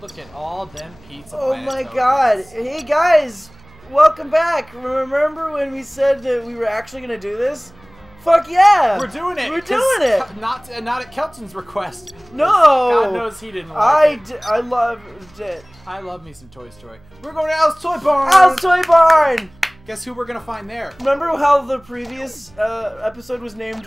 Look at all them pizza. Oh my god. Hey guys, welcome back. Remember when we said that we were actually going to do this? Fuck yeah. We're doing it. We're doing it. Not uh, not at Kelton's request. No. God knows he didn't like I, it. d- I loved it. I love me some Toy Story. We're going to Al's Toy Barn. Al's Toy Barn! Guess who we're gonna find there? Remember how the previous uh, episode was named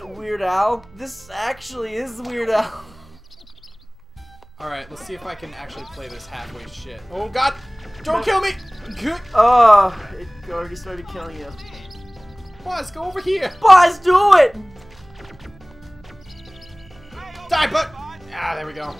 Weird Al? This actually is Weird Al. All right, let's see if I can actually play this halfway shit. Oh God! Don't kill me! Good. Oh, it already started killing you. Buzz, go over here. Buzz, do it! Die, but ah, there we go.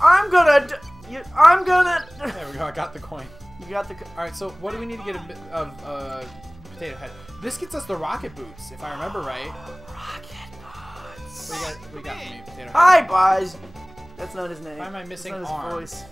I'm gonna. D- you, I'm gonna. There we go. I got the coin. You got the. All right, so what do we need to get a bit of uh, potato head? This gets us the rocket boots, if I remember right. Rocket boots! We got, you got me, potato head? Hi, Buzz. That's not his name. Why am I missing That's not his arm? voice.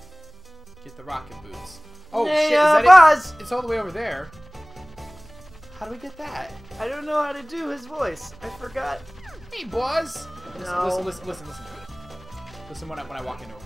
Get the rocket boots. Oh shit! Is that Buzz. it? It's all the way over there. How do we get that? I don't know how to do his voice. I forgot. Hey, Buzz. Listen, No. listen, listen, listen, listen. Listen when I when I walk into it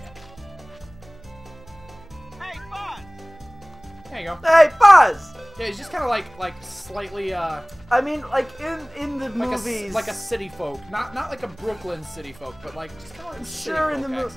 There you go. Hey, Buzz. Yeah, he's just kind of like like slightly uh I mean, like in in the like a movies. s- like a city folk, not not like a Brooklyn city folk, but like just kind of like a city Sure, in the mo-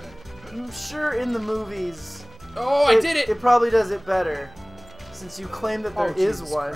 I'm sure in the movies. Oh, I did it! It probably does it better, since you claim that there oh, is Jesus one.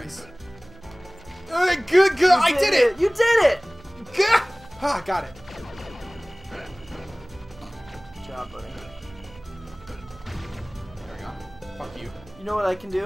Uh, good, good, You I did it! You did it. Good. Ah, got it. Good job, buddy. There we go. Fuck you. You know what I can do?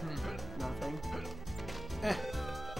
Hmm. Nothing. Eh.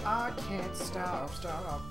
I can't stop, stop.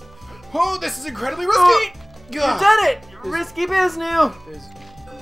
Oh, this is incredibly risky! You Gah. did it! Is- Risky biz new. There's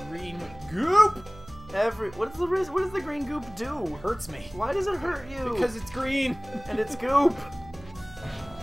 green goop. Every what does the what does the green goop do? Hurts me Why does it hurt you? because it's green. and it's goop.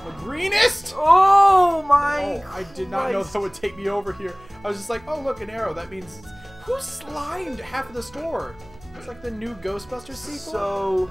The greenest. Oh my! Oh, I did not know that would take me over here. I was just like, oh look, an arrow. That means who slimed half of the store? It's like the new Ghostbusters sequel. So,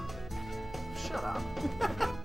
shut up.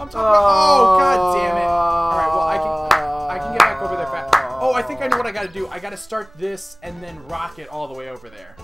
I'm talking about. Oh god damn it! All right, well I can I can get back over there fast. Oh, I think I know what I got to do. I got to start this and then rocket all the way over there.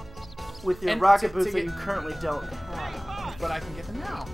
with your And rocket boots that you currently don't have. But I can get them now.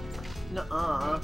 Nuh-uh.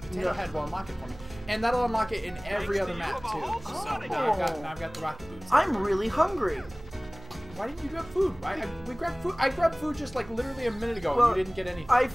Potato No. Head will unlock it for me, and that'll unlock it in every other map too. So oh. now I've got now I've got the rocket boots. I'm really hungry. Why didn't you grab food? I, I we grabbed food. I grabbed food just like literally a minute ago. Well, and you didn't get anything. I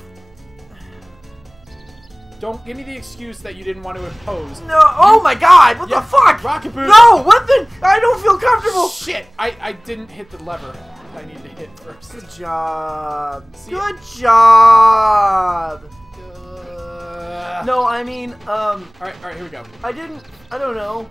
Don't give me the excuse that you didn't want to impose. no. Oh my God! What Yeah, the fuck? rocket boots. No! What the? I don't feel comfortable. Shit! I I didn't hit the lever. I need to hit first. Good job. See- Good job. Uh, No, I mean, um, All right, all right. Here we go. I didn't. I don't know.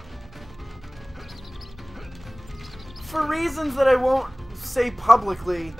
For reasons that I won't say publicly,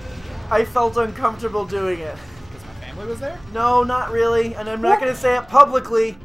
I felt uncomfortable doing it. Because my family was there. No, not really, and I'm not gonna say it publicly.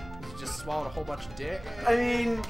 You just swallowed a whole bunch of dick. I mean,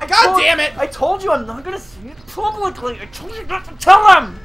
I God told- damn it! I told you I'm not gonna say it publicly. I told you not to tell him.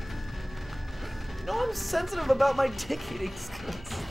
You know I'm sensitive about my dick eating skills.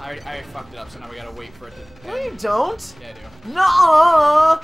I already, I fucked it up, so now we gotta wait for it to. No, you don't. Yeah, I do. Nuh-uh.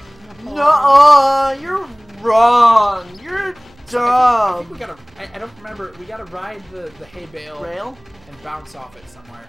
Nuh-uh. You're wrong. You're I think, I think we gotta. I, I don't remember. We gotta ride the the hay bale Rail? and bounce off it somewhere.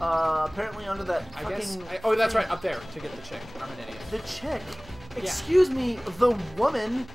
Uh, apparently under that I fucking... guess. I, oh, that's right. Up there to get the chick. I'm an idiot. The chick. Excuse me, the woman.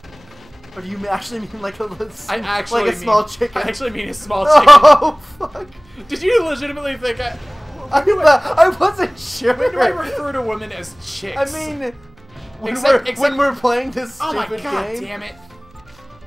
Or do you actually mean like a, I actually like a mean, small chicken? I actually mean a small chicken. Oh fuck! Did you legitimately think I? I, I wasn't sure. When do I refer to women as chicks? I mean, when, Except- we're, except- when we're playing this oh my god, game, damn it!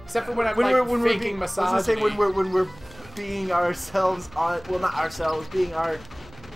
Except for when I'm when like we're when we're being, I say when we're when we're being ourselves on well not ourselves being our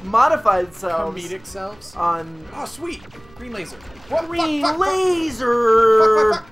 modified selves comedic selves. on Oh sweet, green laser. What? green fuck, fuck, laser. Fuck.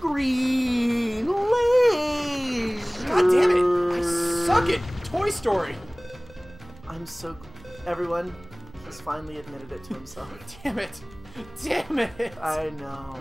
Green laser. God damn it! I suck at Toy Story. I'm so. Everyone, he's finally admitted it to himself. Damn it! Damn it! I know.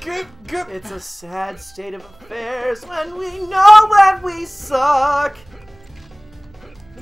Good, good. It's a sad state of affairs when we know that we suck.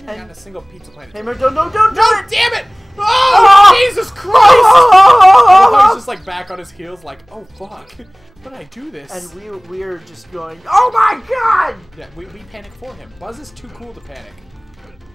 I haven't a single pizza planet. Hammer, don't, don't, don't do No, it! damn it! Oh! Ah! Jesus Christ! I love how he's just like back on his heels, like, oh fuck, how did I do this? And we we're just going, oh my god! yeah, we, we panic for him. Buzz is too cool to panic.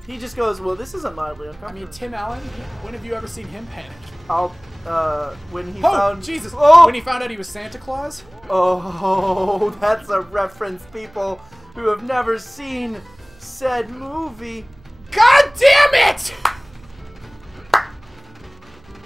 He just goes, well, this isn't mildly uncomfortable. I mean, Tim Allen, when have you ever seen him panic? I'll, uh, when he Oh, found Jesus! Oh! When he found out he was Santa Claus? Oh, that's a reference, people who have never seen said movie. God damn it!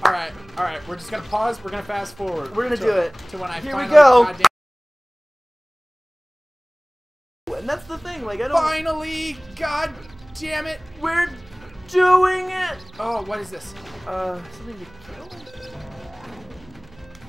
Alright, alright, we're just gonna pause, we're gonna fast forward. We're gonna to- do it. To when I Here we go. And that's the thing, like, I don't. finally, god damn it! We're doing it! Oh, what is this? Uh, something to kill?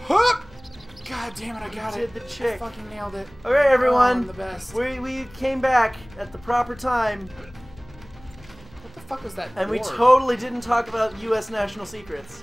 Hup! God damn it, I got Did it. the chick. I fucking nailed it. Alright, Oh, I'm everyone. the best. we, we came back at the proper time, What the fuck was that? and we totally didn't talk about U.S. national secrets.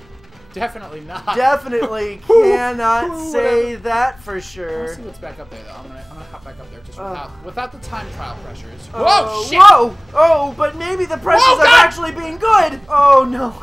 Definitely not. Definitely cannot say that for sure. Let's see what's back up there, though. I'm gonna, I'm gonna hop back up there just Uh. without, without the time trial pressures. Whoa, Oh, shit! Whoa! Oh, but maybe the pressures Whoa, are actually being good! Oh no.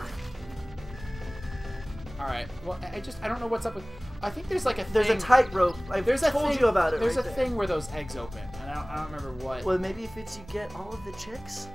All right. Well, I I just, I don't know what's up with. I think there's like a There's a tightrope. I've There's a told thing, you about it. There's right a there. thing where those eggs open, and I don't, I don't remember what. Well, maybe if it's you get all of the chicks.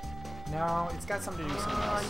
No, it's got something to do with something Are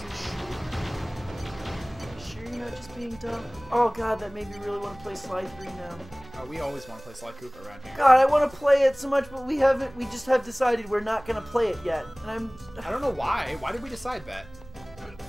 else. you sure? Sure you're not just being dumb? Oh god, that made me really want to play Sly 3 now. Oh, we always want to play Sly Cooper around here. God, I want to play it so much, but we haven't. We just have decided we're not gonna play it yet. And I'm. I don't know why. Why did we decide that?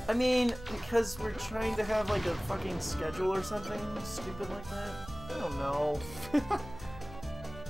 I mean, because we're trying to have like a fucking schedule or something stupid like that. I don't know.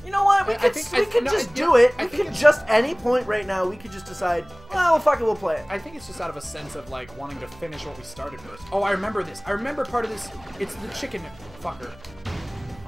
You know what? We I- I could, think- we I- could no, just do it. I We could just any point right now. We could just decide. Oh, well, fuck it, we'll play it. I think it's just out of a sense of like wanting to finish what we started first. Oh, I remember this. I remember part of this. It's the chicken fucker.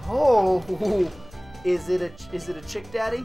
Oh, is it a is it a chick daddy?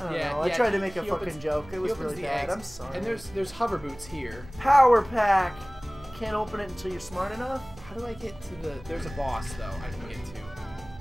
I don't Yeah, know. I yeah, tried to make a fucking opens- joke. It was really bad. eggs, I'm sorry. And there's there's hover boots here. power pack. Can't open it until you're smart enough. How do I get to the? There's a boss though. I can get to.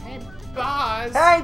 Hey, boss. Hey,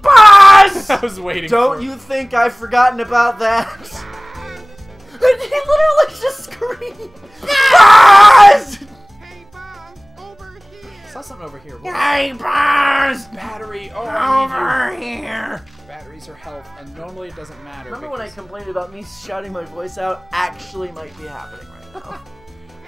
boss! I was waiting. Don't for you think I've forgotten about that? and he literally just screamed, boss! Hey, Bob, over here. I saw something over here. What? Hey, boss! Battery. Oh, I need you. here. Batteries are health, and normally it doesn't matter. Remember when I complained about me shouting my voice out? Actually, might be happening right now.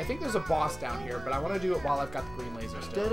I think there's a boss down here, but I want to do it while I've got the green laser still.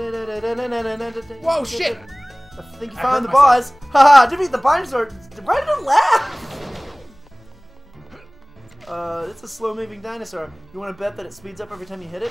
Whoa, shit! I think you I found the boss. Haha, defeat the dinosaur. Why did it laugh? Uh, it's a slow-moving dinosaur. You want to bet that it speeds up every time you hit it?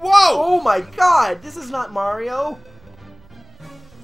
Whoa! Oh my god, this is not Mario.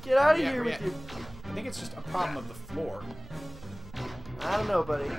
Get out of Yeah, here with you. I think it's just a problem of the floor. I don't know, buddy.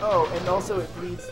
Oh, and also it breathes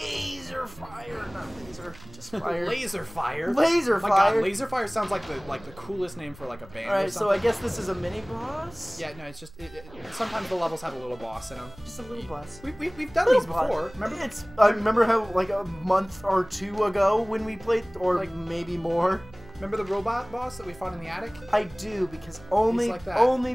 laser fire, not laser, just fire. laser fire. Laser fire. My. God, laser fire sounds like the like the coolest name for like a band. All right, so. I guess this is a mini boss. Yeah, no, it's just it, it, sometimes the levels have a little boss in them. just a little boss. We, we, we've done these boss. before. Remember? It's. I remember how like a month or two ago when we played, or Like- maybe more. Remember the robot boss that we fought in the attic? I do because only like that. only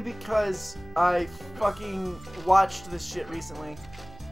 because I fucking watched this shit recently,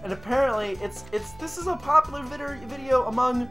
and apparently it's it's this is a popular video video among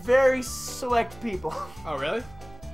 very select people. Oh, really?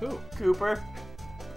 Who? Cooper,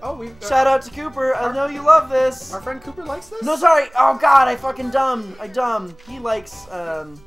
Oh, we. uh, shout out to Cooper. I know you love this. Our friend Cooper likes this. No, sorry. Oh God, I fucking dumb. I dumb. He likes um.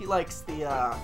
He likes the uh.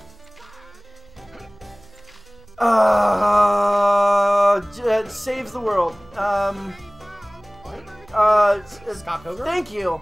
Uh, uh, saves the world. Um, uh, uh, Scott Pilgrim. thank you.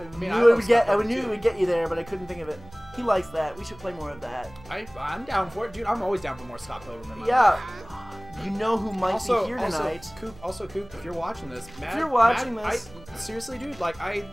I mean, knew it would get. I knew it would get you there, but I couldn't think of it. He likes that. We should play more of that. I, I'm down for it, dude. I'm always down for more Scott Pilgrim. Yeah. life. You know who might Also, be here also, tonight? Coop. Also, Coop. If you're watching this, if you're watching Mad- this- I, seriously, dude. Like I.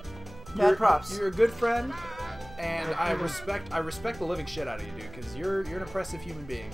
Mad props. You're a good friend, and I respect. I respect the living shit out of you, dude. Because you're you're an impressive human being.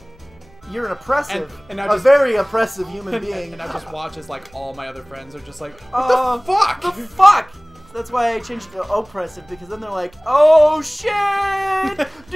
You're an oppressive, And- and I a just- very oppressive human being. and I just watch as like all my other friends are just like, what Uh, the fuck? The fuck! That's why I changed it to oppressive because then they're like, oh shit!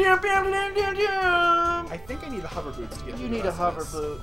I think I need the hover boots to get. You need a hover boot.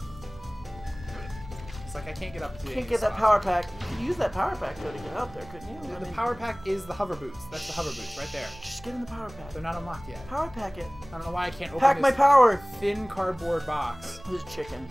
It's like I can't get up to. Can't get that power pack. You could use that power pack though to get up there, couldn't you? The, I the power pack is the hover boots. That's the hover boots right there. Just get in the power pack. They're not unlocked yet. Power pack it. I don't know why I can't open Pack this my power. thin cardboard box. Who's chicken?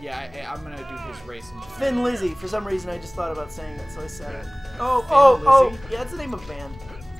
Yeah, I, I'm gonna do his race. Thin Lizzy. For some reason, I just thought about saying it, so I said it. Oh, Thin oh, oh. Yeah, it's the name of a band.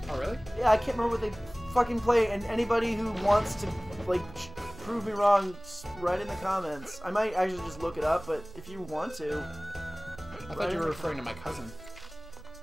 Oh really? Yeah, I can't remember what they fucking play. And anybody who wants to like prove me wrong, write in the comments. I might actually just look it up, but if you want to, I thought you were referring to my cousin.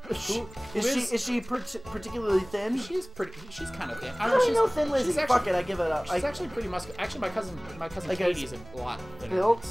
is she who is she, is- is she part- particularly thin? She's pretty. She's kind of thin. I don't know. know Thin Lizzy. she's Fuck it, I give it up. She's I actually pretty muscular. Actually, my cousin, my cousin Like Katie's a lot thinner. built.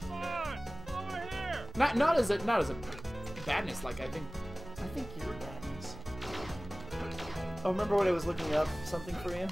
Come on, over here. Not not as a not as a badness. Like I think. I think you're badness. Oh, remember when I was looking up something for you,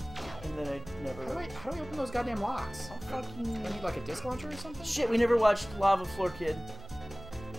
and then I never. How do I how do I open those goddamn locks? Oh, fucking I need like a disc launcher or something. shit! We never watched Lava Floor Kid.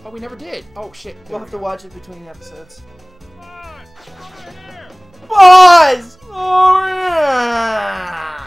Oh, we never did. Oh shit. We'll have to watch it between episodes. Come on, over here. Boys! Oh yeah!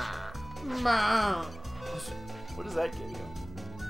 What does that give you?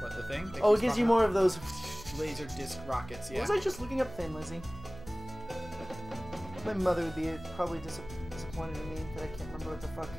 What the thing? Oh, it gives you more of those. laser disc rockets. Yeah. Was I just looking up Thin Lizzy? My mother would be probably dis- disappointed in me that I can't remember what the fuck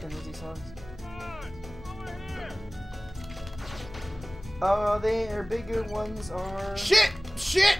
Thin songs. Come on, over here. Uh, they are bigger ones are. Shit! Shit!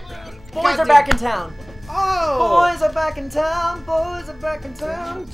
Boys God are damn- back in town. Oh! Boys are back in town. Boys are back in town.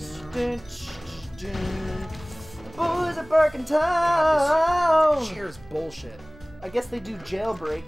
Boys are back in town. Cheers bullshit. I guess they do jailbreak.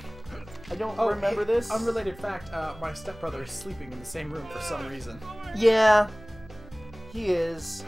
I don't Oh, remember hey, this. Unrelated fact: uh, my stepbrother is sleeping in the same room for some reason. Yeah, he is.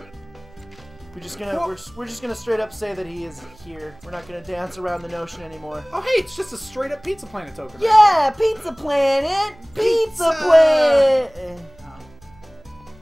We're just gonna we're, we're just gonna straight up say that he is here. We're not gonna dance around the notion anymore. Oh, hey, it's just a straight up Pizza Planet token. right Yeah, Pizza Planet, Pizza, Pizza! Planet. Oh.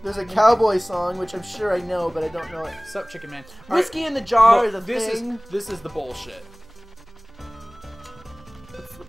There's a cowboy song which I'm sure I know, but I don't know it. Sup, Chicken Man? All right, Whiskey in the jar look, is a this thing. is this is the bullshit.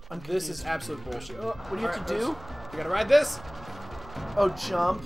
The- This is absolute bullshit. Oh, What do you have alright, to do? You gotta ride this. Oh, jump.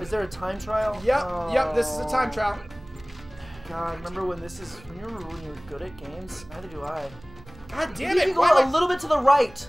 Is there a time trial? Yep, yep. This is a time Oh, trial. God, remember when this is? Remember when you were good at games? Neither do I. God damn you it! can go why a little bit to the right.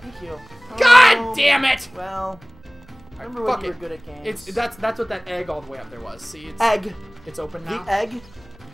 Thank you. God Oh, damn it! Well, I remember Fuck when you it. were good at games? It's that's that's what that egg all the way up there was. See, it's egg. it's open now. The egg.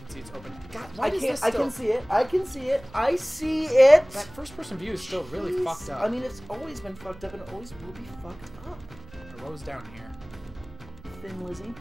See, it's open. God, why I does can't. I can see it. I can see it. I see it. That first person view is still really Jeez. fucked up. I mean, it's always been fucked up, and always will be fucked up. The row's down here. Thin Lizzy.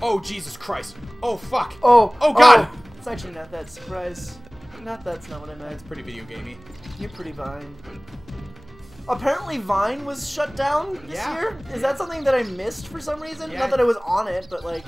Oh Jesus Christ! Oh fuck! Oh. Oh, God. Oh. It's actually not that surprise. Not that's not what I meant. It's pretty video gamey. You're pretty Vine. Apparently Vine was shut down this Yeah. year. Is that something that I missed for some reason? Yeah. Not that I was on it, but like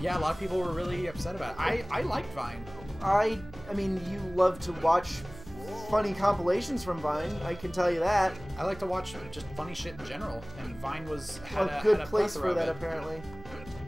Yeah, a lot of people were really upset about it. I I liked Vine. I I mean you love to watch funny compilations from Vine, I can tell you that. I like to watch just funny shit in general, and Vine was A had a, good had a place for that apparently.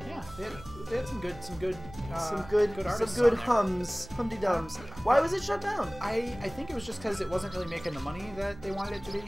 Yeah, they had, they had some good some good uh, some good, good some good hums, humdy dums. Why was it shut down? I I think it was just because it wasn't really making the money that they wanted it to be.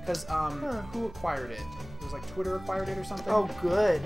Because um, Huh. who acquired it? It was like Twitter acquired it or something. Oh good.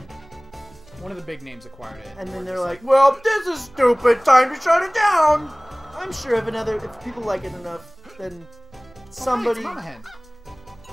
One of the big names acquired it. And then they're just like, "Well, this is stupid. Time to shut it down." I'm sure if another if people like it enough, then "Oh, somebody Hen.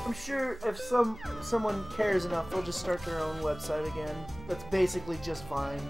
I'm sure if some someone cares enough, they'll just start their own website again. That's basically just fine.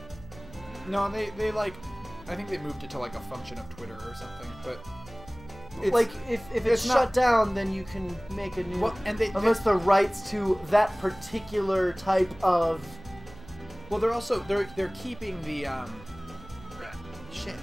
No, they they like. I think they moved it to like a function of Twitter or something. But it's, like if, if it's, it's not- shut down, then you can make a new. well, and they, they unless the rights to that particular type of. well they're also they're they're keeping the um. Shit.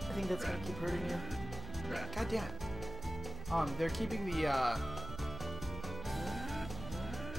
I think that's gonna keep hurting you. God damn it. Um, they're keeping the uh.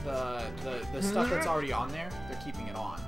The the, the stuff that's already on there. They're keeping it on.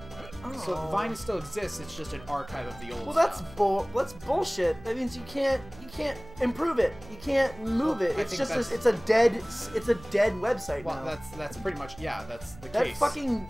So Oh. Vine still exists. It's just an archive of the old. Well, that's bull. That's bullshit. That means you can't you can't improve it. You can't move Well, it. It's just a, it's a dead it's a dead website well, now. that's that's pretty much yeah. That's the that case. fucking.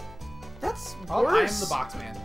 That's Oh, I am the box man.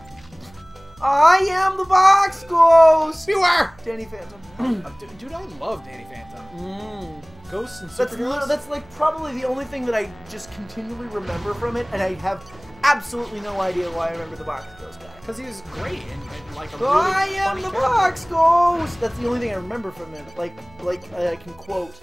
I am the box ghost. Beware! Danny Phantom. Uh, dude, I love Danny Phantom. Mm. Ghosts and That's Superheroes. li- that's like probably the only thing that I just continually remember from it, and I have absolutely no idea why I remember the Box Ghost guy. Because he was great and, and like a really I am the character. Box Ghost. That's the only thing I remember from him. Like, like I can quote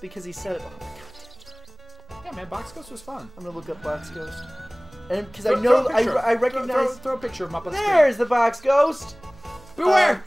because he said it. Oh my God. Yeah, man, Box Ghost was fun. I'm gonna look up Box Ghost, and because I know I. I recognize. Throw, throw a picture of him up on. There's the Box Ghost. Beware!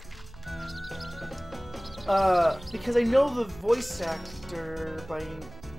Uh, because I know the voice actor by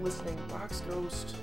listening. Box Ghost.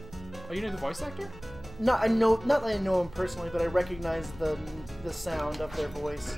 oh, you know the voice actor? Not I know, not that I know him personally, but I recognize the the sound of their voice.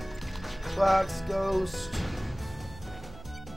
Box Ghost.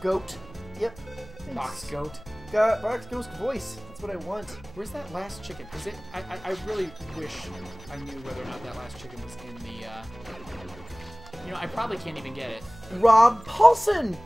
Goat. Yep. Box Goat. Got Box Ghost voice. That's what I want. Where's that last chicken? Is it? I, I, I really wish I knew whether or not that last chicken was in the. Uh... You know, I probably can't even get it. Rob Paulsen.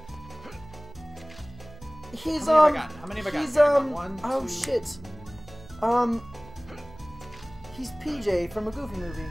He's How um. many have I gotten? How many have I gotten? He's got um. one, oh shit. Um. He's PJ from a Goofy movie.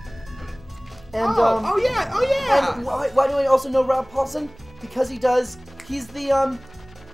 And oh, um. oh yeah, oh yeah. And why, why do I also know Rob Paulsen? Because he does. He's the um.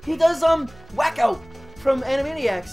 He does um. Wakko from Animaniacs.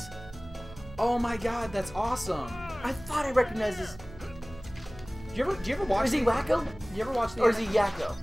oh my god, that's awesome. I thought I recognized this. Do you ever, do you ever watch? Is he the- Wakko? You ever watch the? Or is he Yakko?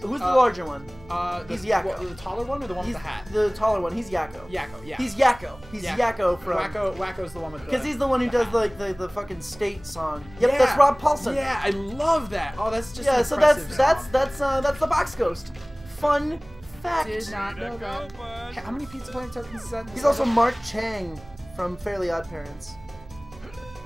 Who's the Uh, larger one? Uh, the, he's Yakko. what, the taller one or the one He's with the hat? the taller one. He's Yakko. Yakko, yeah. He's Yakko. He's Yeah. Yakko from. Wakko. Wakko's the one with the. Because he's the one who does like the, the fucking state song. Yep, Yeah. that's Rob Paulsen. Yeah, I love that. Oh, that's just. Yeah, so that's that's that's uh that's the Box Ghost. Fun fact. Did not know that. Hey, How many Pizza Planet tokens is that? He's also Mark Chang from Fairly Odd Parents.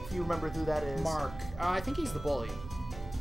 If you remember who that is. Mark. Uh, I think he's the bully.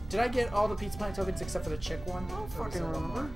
Did I get all the Pizza Planet tokens except for the chick one? I don't fucking remember.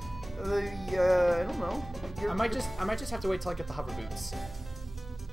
The uh, I don't know. You're- I might just I might just have to wait till I get the hover boots.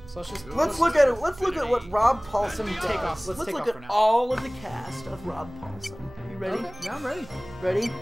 So let's just Let's look at it. Let's look at what Rob Paulsen Let's does. take off- let's take look off at for now. all of the cast of Rob Paulsen. You ready? Okay, yeah, I'm ready. Ready?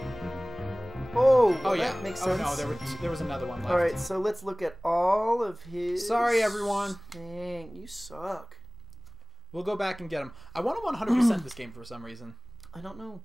Oh, Oh yeah. that makes sense. oh no, there, were there was another one left. All right, so let's look at all of his. Sorry, everyone. Dang, you suck. We'll go back and get them. I want to 100% this game for some reason. I don't know.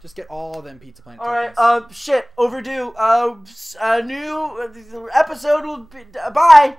Just get all them Pizza Planet All right, uh, shit, overdue. Uh, a new uh, episode will be. Uh, bye.